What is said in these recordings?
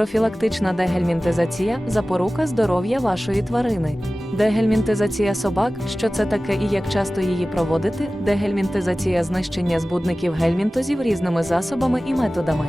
Профілактична дегельмінтизація запорука здоров'я вашої тварини. Дегельмінтизація собак, що це таке і як часто її проводити, дегельмінтизація знищення збудників гельмінтозів різними засобами і методами.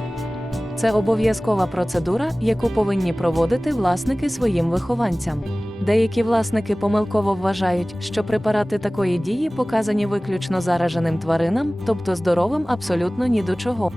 Це обов'язкова процедура, яку повинні проводити власники своїм вихованцям. Деякі власники помилково вважають, що препарати такої дії показані виключно зараженим тваринам, тобто здоровим абсолютно ні до чого.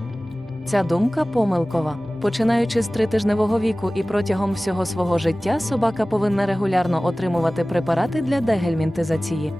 Ця думка помилкова. Починаючи з тритижневого віку і протягом всього свого життя собака повинна регулярно отримувати препарати для дегельмінтизації.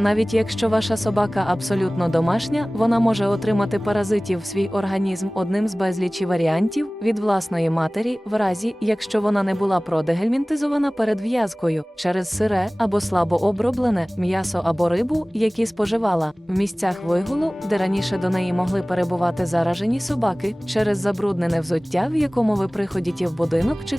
Навіть якщо ваша собака абсолютно домашня, вона може отримати паразитів в свій організм одним з безлічі варіантів від власної матері, в разі, якщо вона не була продегельмінтизована перед в'язкою, через сире або слабо оброблене м'ясо або рибу, які споживала в місцях вигулу, де раніше до неї могли перебувати заражені собаки, через забруднене взуття, в якому ви приходите в будинок чи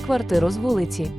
квартиру з вулиці.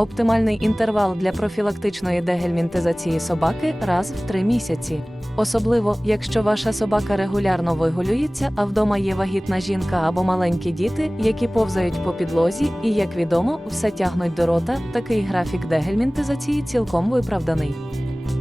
Оптимальний інтервал для профілактичної дегельмінтизації собаки раз в три місяці. Особливо, якщо ваша собака регулярно вигулюється, а вдома є вагітна жінка або маленькі діти, які повзають по підлозі, і, як відомо, все тягнуть до рота, такий графік дегельмінтизації цілком виправданий.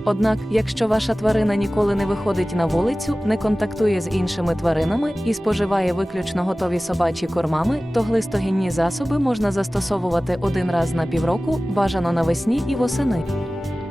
Однак, якщо ваша тварина ніколи не виходить на вулицю, не контактує з іншими тваринами і споживає виключно готові собачі кормами, то глистогінні засоби можна застосовувати один раз на півроку, бажано навесні і восени.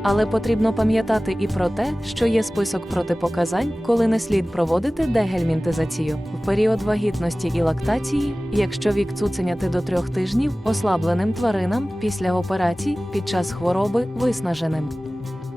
Але потрібно пам'ятати і про те, що є список протипоказань, коли не слід проводити дегельмінтизацію в період вагітності і лактації, якщо вік цуценяти до трьох тижнів, ослабленим тваринам після операцій, під час хвороби виснаженим.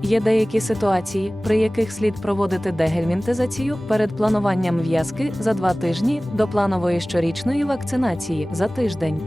Є деякі ситуації, при яких слід проводити дегельмінтизацію перед плануванням в'язки за два тижні до планової щорічної вакцинації за тиждень.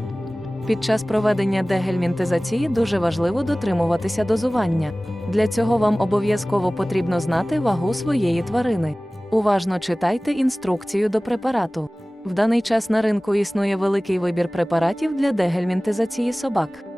Під час проведення дегельмінтизації дуже важливо дотримуватися дозування. Для цього вам обов'язково потрібно знати вагу своєї тварини. Уважно читайте інструкцію до препарату. В даний час на ринку існує великий вибір препаратів для дегельмінтизації собак.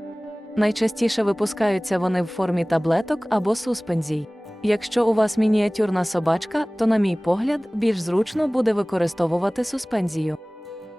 Найчастіше випускаються вони в формі таблеток або суспензій. Якщо у вас мініатюрна собачка, то, на мій погляд, більш зручно буде використовувати суспензію.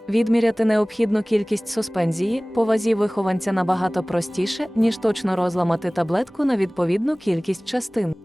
Відміряти необхідну кількість суспензії по вазі вихованця набагато простіше, ніж точно розламати таблетку на відповідну кількість частин.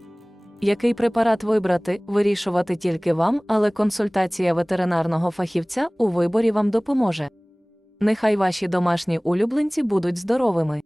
Який препарат вибрати, вирішувати тільки вам, але консультація ветеринарного фахівця у виборі вам допоможе. Нехай ваші домашні улюбленці будуть здоровими.